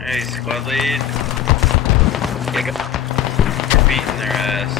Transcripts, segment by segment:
Hey, squad lead. Go. We're beating their ass.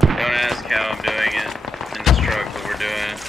Don't ask how I'm doing it in this truck, but we're doing it.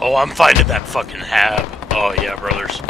Oh, I'm finding that fucking hab. Oh yeah, brothers.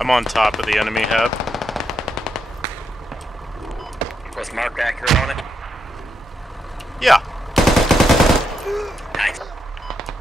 I'm on top of the enemy hub. Was Mark accurate on it? Yeah. Nice.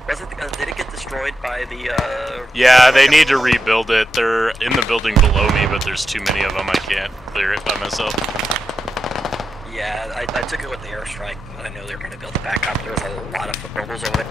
Was it? Uh, did it get destroyed by the? uh... Yeah, they need to rebuild it. They're in the building below me, but there's too many of them. I can't clear it by myself. Yeah, I, I took it with the airstrike. I know they were going to build it back up. There was a lot of footballs over it.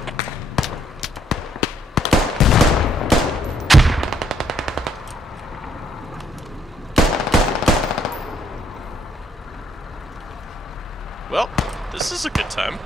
Well, this is a good time.